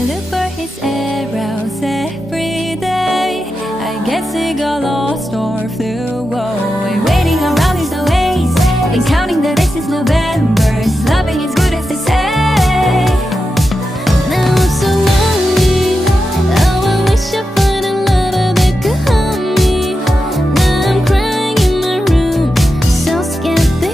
I look for his arrows every day. I guess he got lost or flew away. Waiting around his ways and counting the days is no.